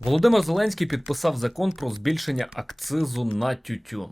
Володимир Зеленський підписав закон про збільшення акцизу на тютюн.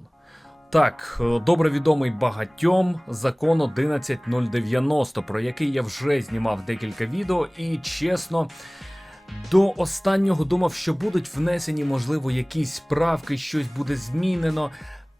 Так, е, добре відомий багатьом закон 11090, про який я вже знімав декілька відео, і чесно. До останнього думав, що будуть внесені, можливо, якісь правки, щось буде змінено.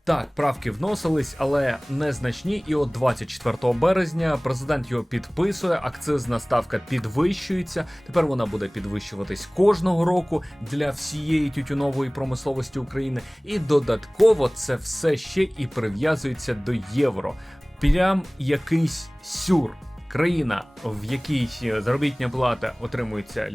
Так, правки вносились, але незначні. І от 24 березня президент його підписує, акцизна ставка підвищується. Тепер вона буде підвищуватись кожного року для всієї тютюнової промисловості України. І додатково це все ще і прив'язується до євро. Прям якийсь сюр. Країна, в якій заробітня плата отримується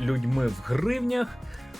людьми в гривнях,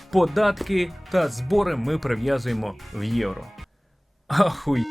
податки та збори ми прив'язуємо в євро. O chuj.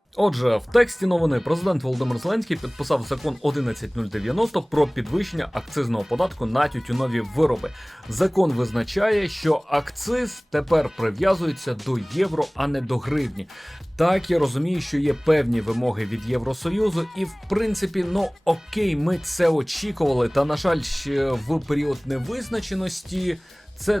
Отже, в тексті новини президент Володимир Зеленський підписав закон 11090 про підвищення акцизного податку на тютюнові вироби. Закон визначає, що акциз тепер прив'язується до євро, а не до гривні. Так я розумію, що є певні вимоги від Євросоюзу, і в принципі, ну окей, ми це очікували. Та на жаль, ще в період невизначеності. Це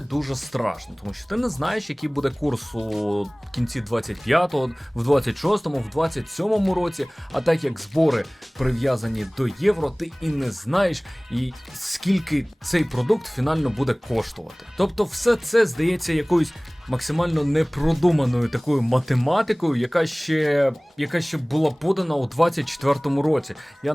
дуже страшно, тому що ти не знаєш, який буде курс у кінці 25-го, в 26-му, в 27-му році. А так як збори прив'язані до євро, ти і не знаєш, і скільки цей продукт фінально буде коштувати. Тобто, все це здається якоюсь максимально непродуманою такою математикою, яка ще яка ще була подана у 24-му році. Я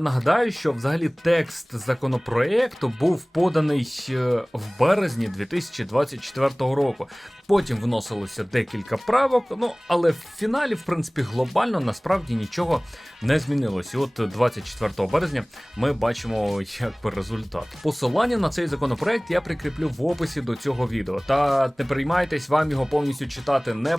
нагадаю, що взагалі текст законопроекту був поданий е, в березні 2024 року. Потім вносилося декілька правок, ну але в фіналі, в принципі, глобально насправді нічого не змінилось. І от 24 березня ми бачимо якби результат. Посилання на цей законопроект я прикріплю в описі до цього відео. Та не переймайтесь, вам його повністю читати не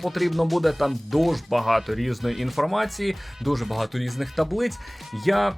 потрібно буде. Там дуже багато різної інформації, дуже багато різних таблиць. Я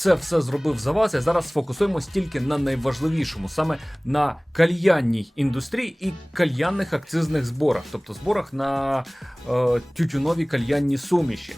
це все зробив за вас. І зараз сфокусуємось тільки на найважливішому, саме на кальянній індустрії і кальянних акцизних зборах, тобто зборах на е, тютюнові кальянні суміші.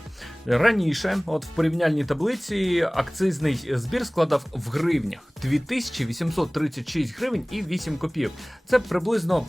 Раніше, от в порівняльній таблиці, акцизний збір складав в гривнях 2836 гривень і 8 копійок. Це приблизно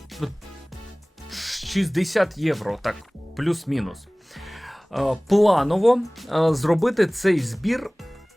60 євро, так, плюс-мінус. Е, Планово е, зробити цей збір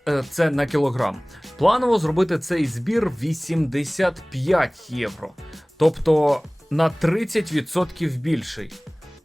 е, це на кілограм. Планово зробити цей збір 85 євро. Тобто на 30% більший.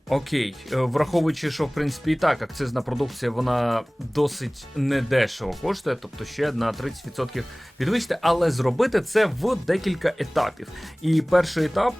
Окей, враховуючи, що в принципі і так акцизна продукція вона досить недешево коштує, тобто ще на 30% підвищити, але зробити це в декілька етапів. І перший етап.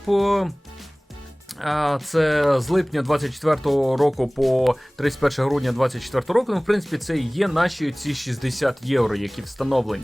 Це з липня 24-го року по 31 грудня 24 року. Ну, в принципі, це і є наші ці 60 євро, які встановлені.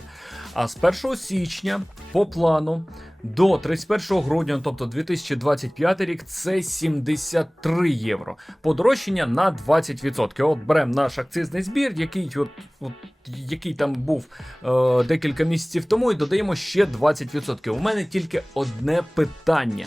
А з 1 січня по плану до 31 грудня, тобто 2025 рік, це 73 євро. Подорожчання на 20%. От беремо наш акцизний збір, який от, от, який там був е, декілька місяців тому, і додаємо ще 20%. У мене тільки одне питання.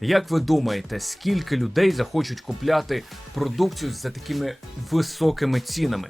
Як ви думаєте, скільки людей захочуть купляти продукцію за такими високими цінами?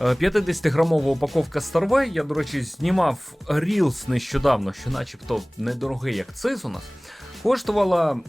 Е, 50-грамова упаковка Starway, я, до речі, знімав Reels нещодавно, що начебто недорогий акциз у нас, коштувала,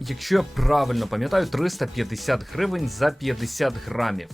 якщо я правильно пам'ятаю, 350 гривень за 50 грамів.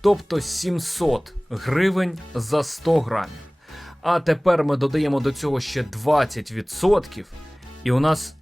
Тобто 700 гривень за 100 грамів. А тепер ми додаємо до цього ще 20%, і у нас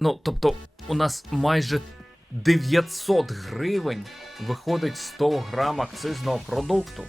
Ну, тобто, у нас майже 900 гривень виходить 100 грам акцизного продукту.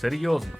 Серйозно.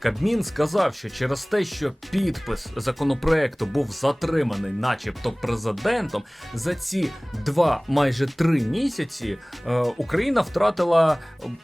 Кабмін сказав, що через те, що підпис законопроекту був затриманий, начебто президентом, за ці два майже три місяці е, Україна втратила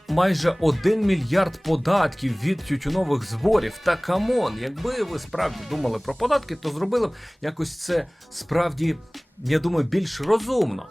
майже 1 мільярд податків від тютюнових зборів. Та камон, якби ви справді думали про податки, то зробили б якось це справді, я думаю, більш розумно.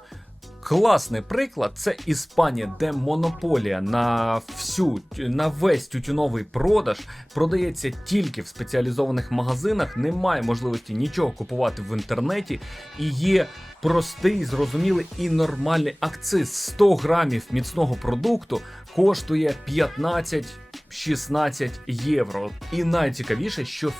Класний приклад це Іспанія, де монополія на всю на весь тютюновий продаж продається тільки в спеціалізованих магазинах. Немає можливості нічого купувати в інтернеті. І є простий, зрозумілий і нормальний акциз. 100 грамів міцного продукту коштує 15 16 євро. І найцікавіше, що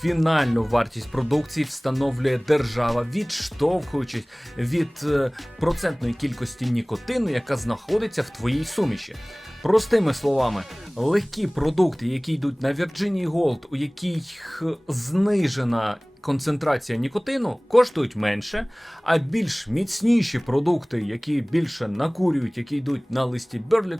фінальну вартість продукції встановлює держава, відштовхуючись від е, процентної кількості нікотину, яка знаходиться в твоїй суміші. Простими словами, легкі продукти, які йдуть на Virginia Gold, у яких знижена концентрація нікотину, коштують менше, а більш міцніші продукти, які більше накурюють, які йдуть на листі Берлі,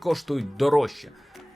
коштують дорожче.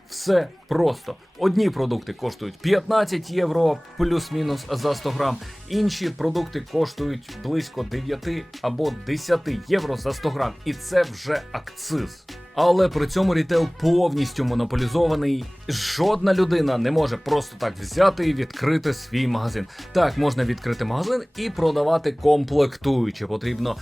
Все просто. Одні продукти коштують 15 євро плюс-мінус за 100 грам, інші продукти коштують близько 9 або 10 євро за 100 грам. І це вже акциз. Але при цьому рітейл повністю монополізований. Жодна людина не може просто так взяти і відкрити свій магазин. Так, можна відкрити магазин і продавати комплектуючі. Потрібно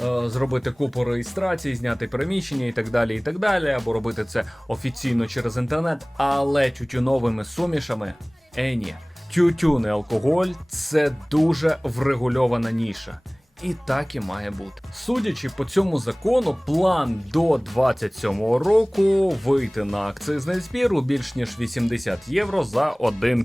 е, зробити купу реєстрацій, зняти переміщення і так далі, і так далі, або робити це офіційно через інтернет, але тютюновими сумішами е, ні. Тютюн і алкоголь це дуже врегульована ніша. І так і має бути. Судячи по цьому закону, план до 27-го року вийти на акцизний збір у більш ніж 80 євро за 1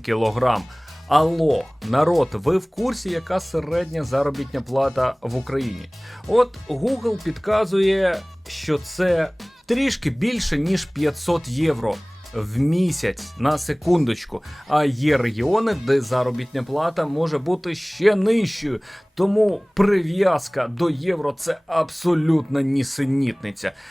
кілограм. Алло, народ, ви в курсі, яка середня заробітня плата в Україні? От Google підказує, що це трішки більше ніж 500 євро в місяць на секундочку. А є регіони, де заробітня плата може бути ще нижчою. Тому прив'язка до євро це абсолютна нісенітниця,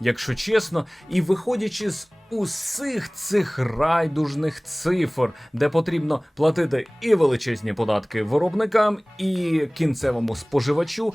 якщо чесно, і виходячи з усіх цих райдужних цифр, де потрібно платити і величезні податки виробникам, і кінцевому споживачу,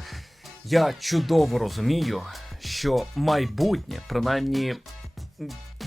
я чудово розумію, що майбутнє, принаймні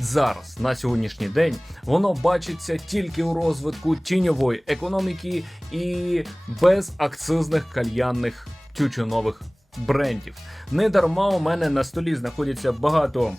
зараз, на сьогоднішній день, воно бачиться тільки у розвитку тіньової економіки і без акцизних кальянних тютюнових брендів. Не дарма у мене на столі знаходяться багато.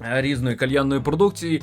Різної кальянної продукції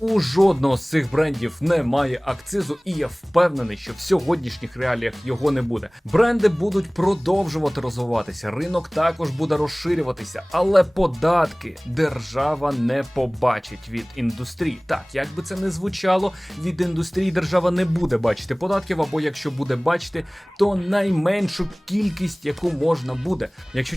у жодного з цих брендів немає акцизу, і я впевнений, що в сьогоднішніх реаліях його не буде. Бренди будуть продовжувати розвиватися, ринок також буде розширюватися, але податки держава не побачить від індустрії. Так, як би це не звучало, від індустрії держава не буде бачити податків, або якщо буде бачити, то найменшу кількість, яку можна буде. Якщо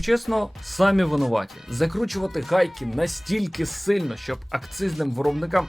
чесно, самі винуваті. Закручувати гайки настільки сильно, щоб акцизним виробникам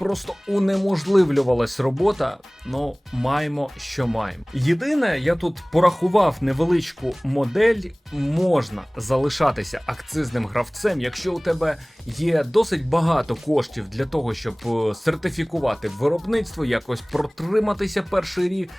просто унеможливлювалась робота. Ну, маємо, що маємо. Єдине, я тут порахував невеличку модель, можна залишатися акцизним гравцем, якщо у тебе є досить багато коштів для того, щоб е, сертифікувати виробництво, якось протриматися перший рік.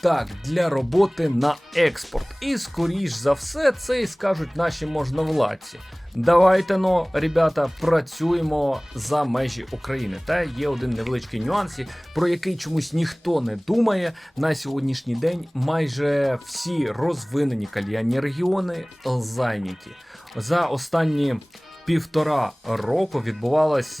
Так, для роботи на експорт. І скоріш за все, це і скажуть наші можновладці. Давайте но, ребята, працюємо за межі України. Та є один невеличкий нюанс, про який чомусь ніхто не думає. На сьогоднішній день майже всі розвинені кальянні регіони зайняті. За останні півтора року відбувалась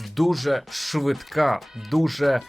дуже швидка, дуже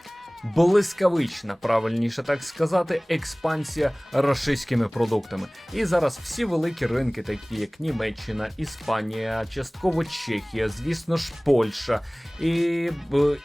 блискавична, правильніше так сказати, експансія рашистськими продуктами. І зараз всі великі ринки, такі як Німеччина, Іспанія, частково Чехія, звісно ж, Польща і е,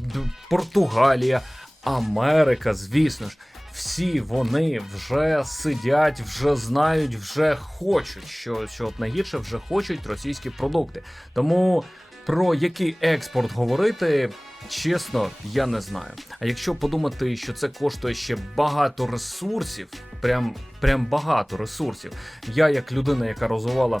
Португалія, Америка, звісно ж. Всі вони вже сидять, вже знають, вже хочуть, що, що от найгірше вже хочуть російські продукти. Тому про який експорт говорити, чесно, я не знаю. А якщо подумати, що це коштує ще багато ресурсів, прям, прям багато ресурсів. Я, як людина, яка розвивала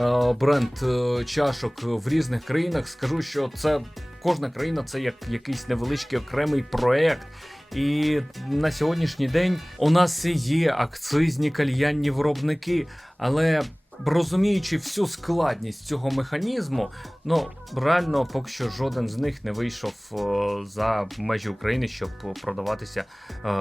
е, бренд е, чашок в різних країнах, скажу, що це кожна країна це як якийсь невеличкий окремий проект. І на сьогоднішній день у нас є акцизні кальянні виробники, але розуміючи всю складність цього механізму, ну реально поки що жоден з них не вийшов е, за межі України, щоб продаватися е,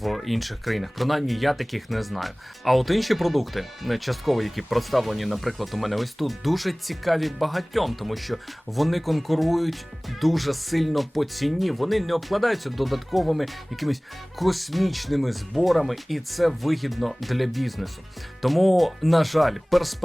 в інших країнах. Принаймні я таких не знаю. А от інші продукти, е, частково, які представлені, наприклад, у мене ось тут, дуже цікаві багатьом, тому що вони конкурують дуже сильно по ціні. Вони не обкладаються додатковими якимись космічними зборами, і це вигідно для бізнесу. Тому, на жаль, перспектива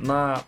на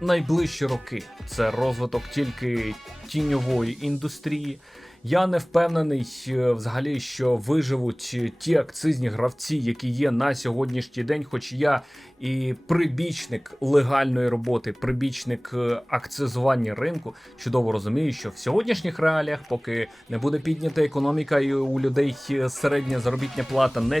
найближчі роки це розвиток тільки тіньової індустрії. Я не впевнений е, взагалі, що виживуть ті акцизні гравці, які є на сьогоднішній день. Хоч я і прибічник легальної роботи, прибічник е, акцизування ринку, чудово розумію, що в сьогоднішніх реаліях, поки не буде піднята економіка, і у людей е, середня заробітня плата не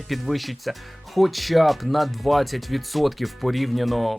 підвищиться, хоча б на 20% порівняно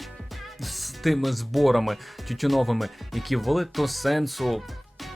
з тими зборами тютюновими, які ввели, то сенсу,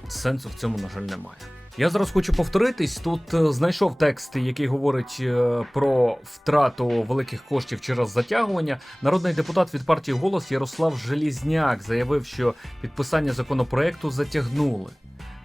сенсу в цьому, на жаль, немає. Я зараз хочу повторитись. Тут е, знайшов текст, який говорить е, про втрату великих коштів через затягування. Народний депутат від партії Голос Ярослав Желізняк заявив, що підписання законопроекту затягнули.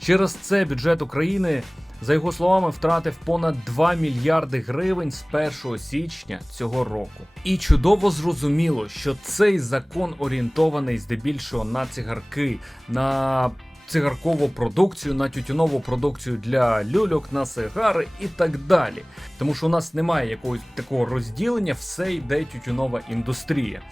Через це бюджет України, за його словами, втратив понад 2 мільярди гривень з 1 січня цього року. І чудово зрозуміло, що цей закон орієнтований здебільшого на цигарки, на цигаркову продукцію, на тютюнову продукцію для люльок, на сигари і так далі. Тому що у нас немає якогось такого розділення, все йде тютюнова індустрія.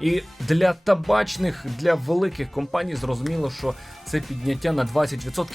І для табачних, для великих компаній зрозуміло, що це підняття на 20%.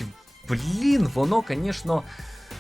Блін, воно, звісно,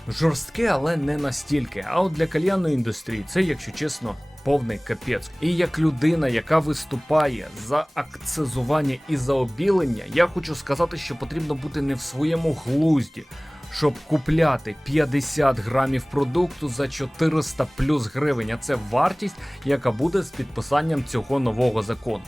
жорстке, але не настільки. А от для кальянної індустрії це, якщо чесно, повний капець. І як людина, яка виступає за акцизування і за обілення, я хочу сказати, що потрібно бути не в своєму глузді. Щоб купляти 50 грамів продукту за 400 плюс гривень, а це вартість, яка буде з підписанням цього нового закону.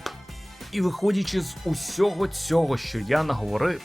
І виходячи з усього цього, що я наговорив,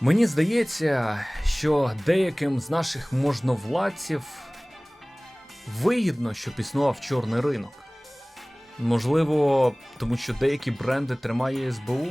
мені здається, що деяким з наших можновладців вигідно, щоб існував чорний ринок. Можливо, тому що деякі бренди тримає СБУ,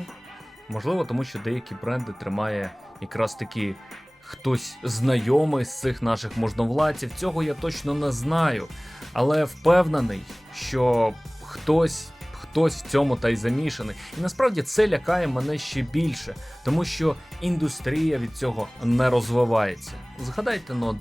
можливо, тому що деякі бренди тримає якраз таки хтось знайомий з цих наших можновладців. Цього я точно не знаю, але впевнений, що хтось. Хтось в цьому та й замішаний. І насправді це лякає мене ще більше, тому що індустрія від цього не розвивається. Згадайте, ну,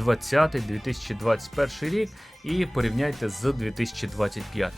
2020-2021 рік і порівняйте з 2025.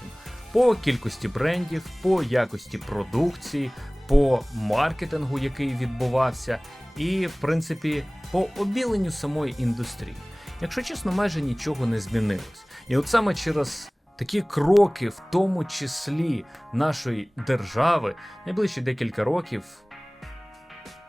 По кількості брендів, по якості продукції, по маркетингу, який відбувався, і, в принципі, по обіленню самої індустрії. Якщо чесно, майже нічого не змінилось. І от саме через такі кроки, в тому числі нашої держави, найближчі декілька років,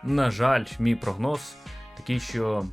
на жаль, мій прогноз такий, що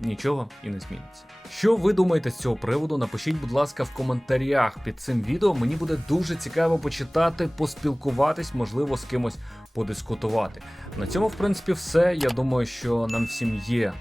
нічого і не зміниться. Що ви думаєте з цього приводу? Напишіть, будь ласка, в коментарях під цим відео. Мені буде дуже цікаво почитати, поспілкуватись, можливо, з кимось подискутувати. На цьому, в принципі, все. Я думаю, що нам всім є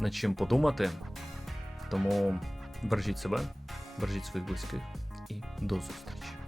над чим подумати. Тому бережіть себе, бережіть своїх близьких і до зустрічі.